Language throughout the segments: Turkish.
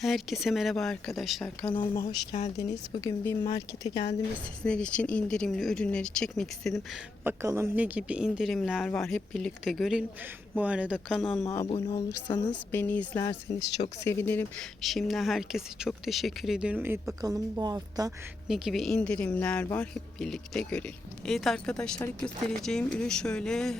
Herkese merhaba arkadaşlar. Kanalıma hoş geldiniz. Bugün bir markete geldim ve sizler için indirimli ürünleri çekmek istedim. Bakalım ne gibi indirimler var hep birlikte görelim. Bu arada kanalıma abone olursanız beni izlerseniz çok sevinirim. Şimdi herkese çok teşekkür ediyorum. Evet bakalım bu hafta ne gibi indirimler var hep birlikte görelim. Evet arkadaşlar ilk göstereceğim ürün şöyle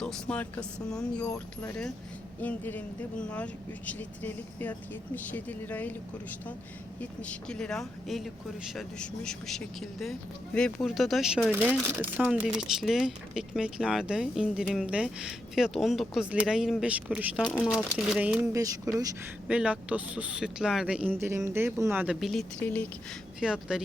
Dost markasının yoğurtları indirimde. Bunlar 3 litrelik fiyat 77 lira 50 kuruştan 72 lira 50 kuruşa düşmüş bu şekilde. Ve burada da şöyle sandviçli ekmekler de indirimde. Fiyat 19 lira 25 kuruştan 16 lira 25 kuruş ve laktozsuz sütler de indirimde. Bunlar da 1 litrelik fiyatları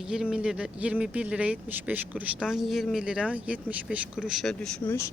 20 lira 21 lira 75 kuruştan 20 lira 75 kuruşa düşmüş.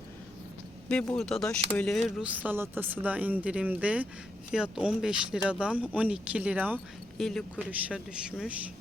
Ve burada da şöyle Rus salatası da indirimde. Fiyat 15 liradan 12 lira 50 kuruşa düşmüş.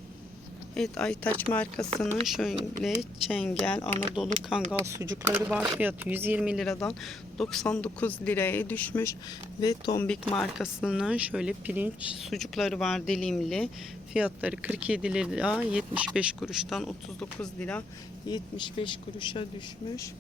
Evet Aytaç markasının şöyle Çengel Anadolu Kangal sucukları var. Fiyatı 120 liradan 99 liraya düşmüş. Ve Tombik markasının şöyle pirinç sucukları var dilimli. Fiyatları 47 lira 75 kuruştan 39 lira 75 kuruşa düşmüş.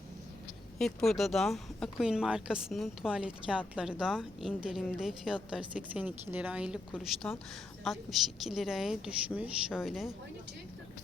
Evet burada da Aquin markasının tuvalet kağıtları da indirimde fiyatları 82 lira 50 kuruştan 62 liraya düşmüş şöyle.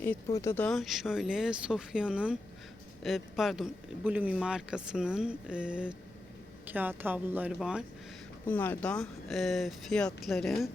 Evet burada da şöyle Sofya'nın e, pardon Blumi markasının e, kağıt havluları var. Bunlar da e, fiyatları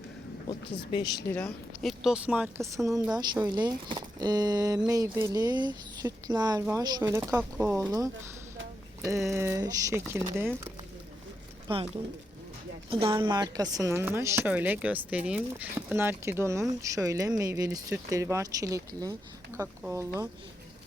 35 lira. Evet Dost markasının da şöyle meyveli sütler var. Şöyle kakaolu e, şekilde pardon Pınar markasınınmış. Şöyle göstereyim. Pınar Kido'nun şöyle meyveli sütleri var. Çilekli, kakaolu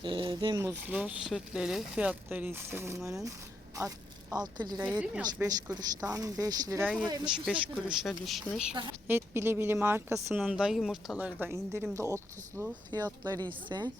e, ve muzlu sütleri. Fiyatları ise bunların alt- 6 lira 75 kuruştan 5 lira 75 kuruşa düşmüş. Et Bile Bile markasının da yumurtaları da indirimde 30'lu. Fiyatları ise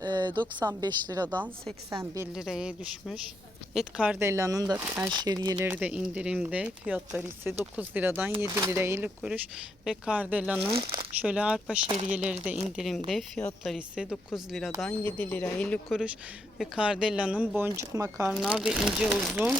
e, 95 liradan 81 liraya düşmüş. Et Cardella'nın da tel şeriyeleri de indirimde. Fiyatları ise 9 liradan 7 lira 50 kuruş. Ve Cardella'nın şöyle arpa şeriyeleri de indirimde. Fiyatları ise 9 liradan 7 lira 50 kuruş. Ve Cardella'nın boncuk makarna ve ince uzun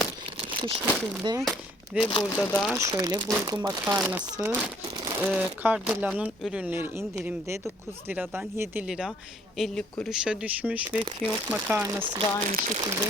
bu şekilde. Ve burada da şöyle burgu makarnası e, Cardella'nın ürünleri indirimde 9 liradan 7 lira 50 kuruşa düşmüş ve fiyonk makarnası da aynı şekilde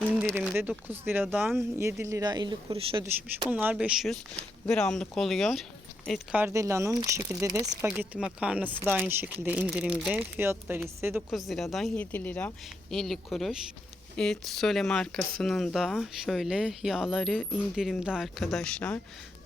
indirimde 9 liradan 7 lira 50 kuruşa düşmüş. Bunlar 500 gramlık oluyor. Evet Cardella'nın bu şekilde de spagetti makarnası da aynı şekilde indirimde. Fiyatları ise 9 liradan 7 lira 50 kuruş. Evet Sole markasının da şöyle yağları indirimde arkadaşlar.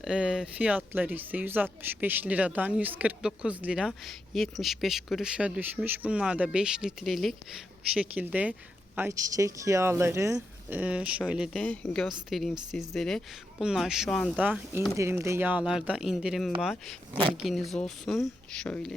E, fiyatları ise 165 liradan 149 lira 75 kuruşa düşmüş. Bunlar da 5 litrelik bu şekilde ayçiçek yağları e, şöyle de göstereyim sizlere. Bunlar şu anda indirimde yağlarda indirim var. Bilginiz olsun. Şöyle.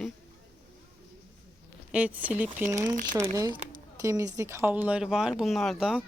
Evet Sleepy'nin şöyle temizlik havluları var. Bunlar da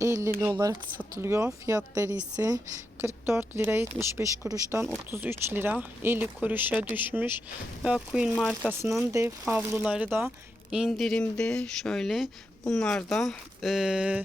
50 lira olarak satılıyor. Fiyatları ise 44 lira 75 kuruştan 33 lira 50 kuruşa düşmüş. Ve Queen markasının dev havluları da indirimde şöyle. Bunlar da e,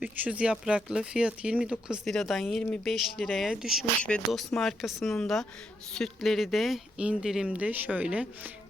300 yapraklı fiyat 29 liradan 25 liraya düşmüş ve Dost markasının da sütleri de indirimde şöyle.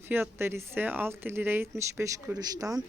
Fiyatları ise 6 lira 75 kuruştan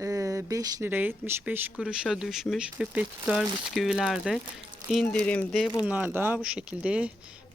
e, 5 lira 75 kuruşa düşmüş ve petitör bisküviler de indirimde. Bunlar da bu şekilde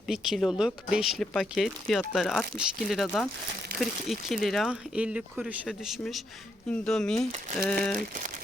1 kiloluk beşli paket fiyatları 62 liradan 42 lira 50 kuruşa düşmüş. Indomie e,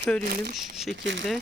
körülü şu şekilde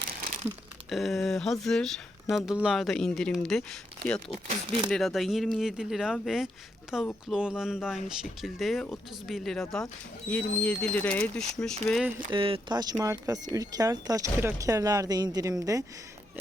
e, hazır noodle'lar da indirimde. Fiyat 31 liradan 27 lira ve tavuklu olanı da aynı şekilde 31 liradan 27 liraya düşmüş ve e, taç markası Ülker taç krakerler de indirimde.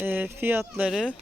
E, fiyatları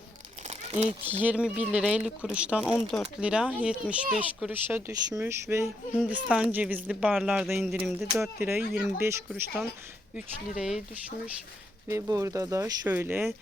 Evet 21 lira 50 kuruştan 14 lira 75 kuruşa düşmüş ve Hindistan cevizli barlarda indirimde 4 lirayı 25 kuruştan 3 liraya düşmüş. Ve burada da şöyle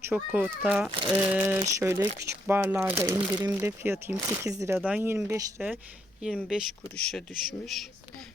Çokota e, şöyle küçük barlarda indirimde fiyatı 28 liradan 25 lira 25 kuruşa düşmüş.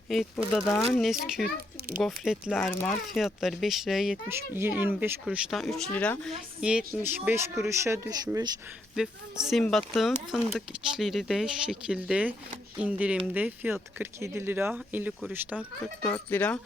Evet burada da Nesquik gofretler var. Fiyatları 5 liraya 70 25 kuruştan 3 lira 75 kuruşa düşmüş ve Simbat'ın fındık içleri de şekilde indirimde. Fiyatı 47 lira 50 kuruştan 44 lira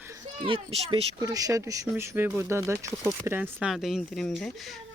75 kuruşa düşmüş ve burada da Choco Prensler de indirimde.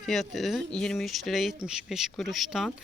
Fiyatı 23 lira 75 kuruştan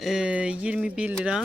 e, 21 lira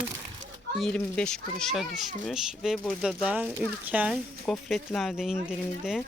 25 kuruşa düşmüş ve burada da Ülker gofretler de indirimde.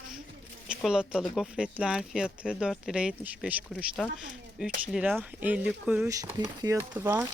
Çikolatalı gofretler fiyatı 4 lira 75 kuruştan 3 lira 50 kuruş bir fiyatı var.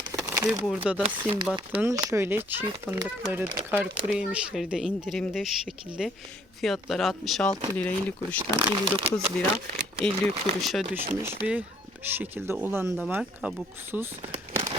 Ve burada da Simbat'ın şöyle çiğ fındıkları, kar kuru yemişleri de indirimde şu şekilde. Fiyatları 66 lira 50 kuruştan 59 lira 50 kuruşa düşmüş ve şekilde olanı da var. Kabuksuz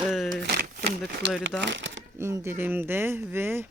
e, fındıkları da indirimde ve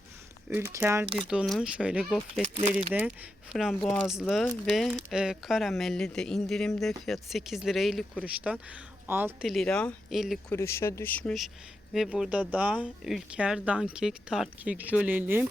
Ülker Dido'nun şöyle gofretleri de frambuazlı ve e, karamelli de indirimde fiyat 8 lira 50 kuruştan 6 lira 50 kuruşa düşmüş ve burada da Ülker Dankek Tart Kek Jöleli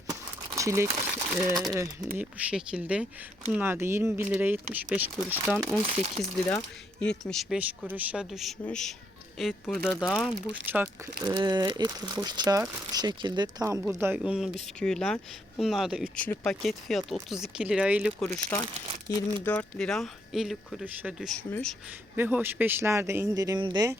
çilekli bu şekilde bunlar da 21 lira 75 kuruştan 18 lira 75 kuruşa düşmüş. Evet burada da burçak, e, etli burçak bu şekilde tam buğday unlu bisküviler. Bunlar da üçlü paket fiyat 32 lira 50 kuruştan 24 lira 50 kuruşa düşmüş. Ve hoş beşler de indirimde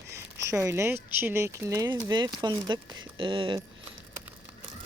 şöyle çilekli ve fındık e,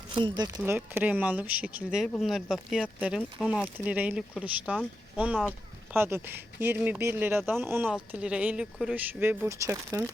fındıklı kremalı bir şekilde bunları da fiyatların 16 lira 50 kuruştan 16 pardon 21 liradan 16 lira 50 kuruş ve Burçak'ın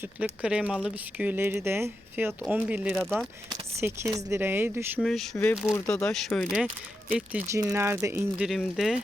sütlü kremalı bisküvileri de fiyat 11 liradan 8 liraya düşmüş ve burada da şöyle eticinler de indirimde.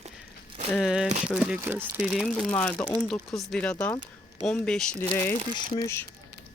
Ee, şöyle göstereyim bunlar da 19 liradan 15 liraya düşmüş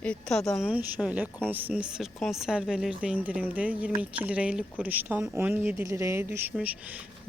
Et Tada'nın şöyle kons mısır konserveleri de indirimde 22 lira 50 kuruştan 17 liraya düşmüş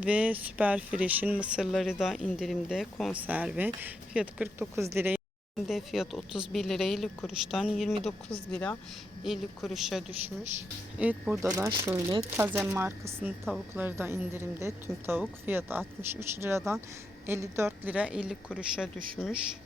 ve Süper Fresh'in mısırları da indirimde konserve fiyatı 49 liraya de fiyat 31 lira 50 kuruştan 29 lira 50 kuruşa düşmüş. Evet burada da şöyle Taze markasının tavukları da indirimde. Tüm tavuk fiyatı 63 liradan 54 lira 50 kuruşa düşmüş.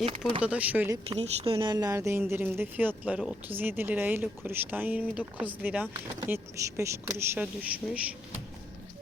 Evet burada da şöyle pirinç dönerlerde indirimde fiyatları 37 lira 50 kuruştan 29 lira 75 kuruşa düşmüş.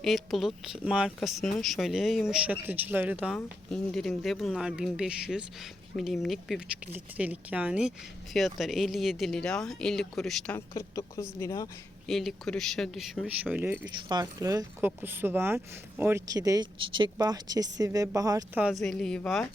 Et Bulut markasının şöyle yumuşatıcıları da indirimde. Bunlar 1500 milimlik 1,5 litrelik yani fiyatları 57 lira 50 kuruştan 49 lira 50 kuruşa düşmüş. Şöyle 3 farklı kokusu var. Orkide, çiçek bahçesi ve bahar tazeliği var.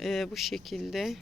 Ee, bu şekilde.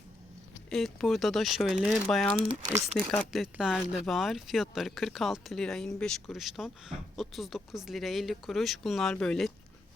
Evet burada da şöyle bayan esnek atletler de var. Fiyatları 46 lira 25 kuruştan 39 lira 50 kuruş. Bunlar böyle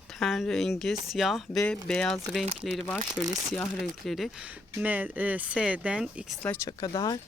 ten rengi siyah ve beyaz renkleri var. Şöyle siyah renkleri. M, e, S'den X laça kadar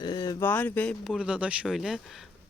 e, var ve burada da şöyle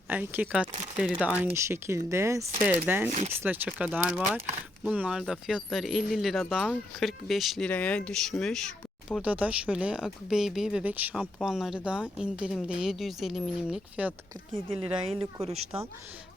erkek atletleri de aynı şekilde S'den X laça kadar var. Bunlar da fiyatları 50 liradan 45 liraya düşmüş. Burada da şöyle Agu Baby bebek şampuanları da indirimde 750 milimlik fiyatı 47 lira 50 kuruştan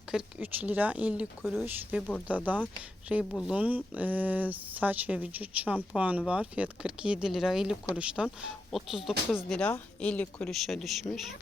43 lira 50 kuruş ve burada da Rebul'un e, saç ve vücut şampuanı var. Fiyat 47 lira 50 kuruştan 39 lira 50 kuruşa düşmüş.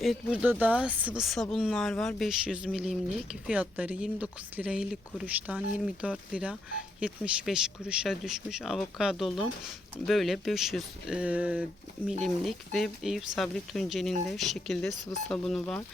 Evet burada da sıvı sabunlar var 500 milimlik fiyatları 29 lira 50 kuruştan 24 lira 75 kuruşa düşmüş avokadolu böyle 500 e, milimlik ve Eyüp Sabri Tunce'nin de şekilde sıvı sabunu var.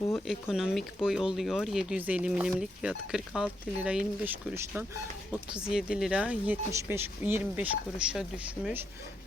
Bu ekonomik boy oluyor 750 milimlik fiyatı 46 lira 25 kuruştan 37 lira 75 25 kuruşa düşmüş.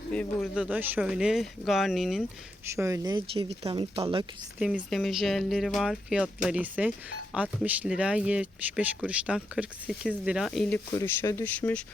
Ve burada da şöyle Garni'nin şöyle C vitamin parlak yüz temizleme jelleri var. Fiyatları ise 60 lira 75 kuruştan 48 lira 50 kuruşa düşmüş.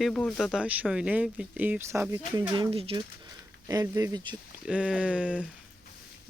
Ve burada da şöyle Eyüp Sabri Tuncer'in vücut el ve vücut e,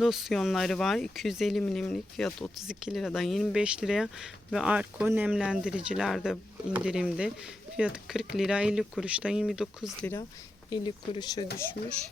losyonları var. 250 milimlik fiyat 32 liradan 25 liraya ve Arko nemlendiriciler de indirimde. Fiyatı 40 lira 50 kuruştan 29 lira 50 kuruşa düşmüş.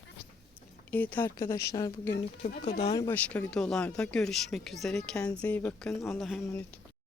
Evet arkadaşlar bugünlük de bu kadar. Başka videolarda görüşmek üzere. Kendinize iyi bakın. Allah'a emanet olun.